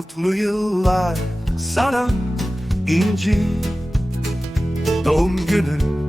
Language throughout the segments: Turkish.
Mutlu yıllar sana inci. Doğum günün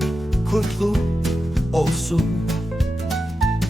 kutlu olsun.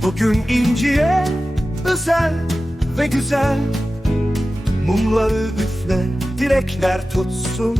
Bugün inciye özel ve güzel. Mumları üfle, dilekler tutsun.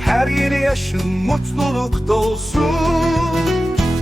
Her yeni yaşın mutluluk dolsun.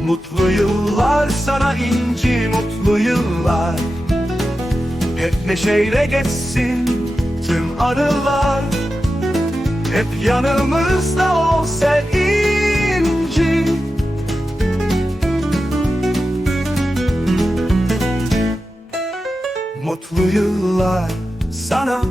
Mutlu yıllar sana inci, mutlu yıllar. Hep neşeyle geçsin arılar. Hep yanımızda ol sen inci. Mutlu yıllar sana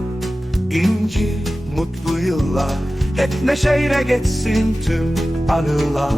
inci Mutlu yıllar. Hep neşeyle geçsin tüm anılar.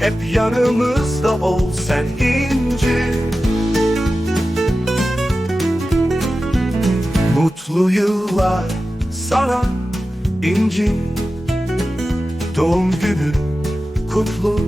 Hep yanımızda ol sen Mutlu yıllar sana inci. Doğum günün kutlu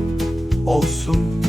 olsun.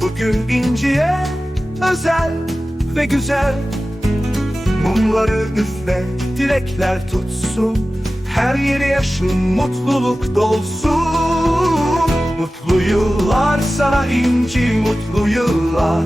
Bugün inciye özel ve güzel. Mumları üfle, dilekler tutsun. Her yeri yaşın mutluluk dolsun. Mutlu yıllar sana inci, mutlu yıllar.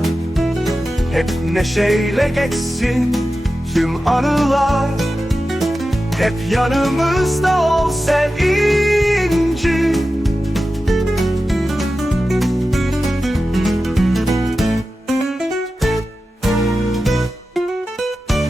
Hep neşeyle geçsin tüm anılar Hep yanımızda ol sen inci.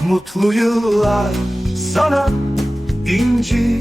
Mutlu yıllar sana inci.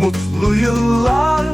Mutlu yıllar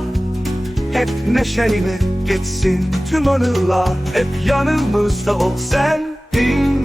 hep neşeyle geçsin tüm anılar. Hep yanımızda ol sen inci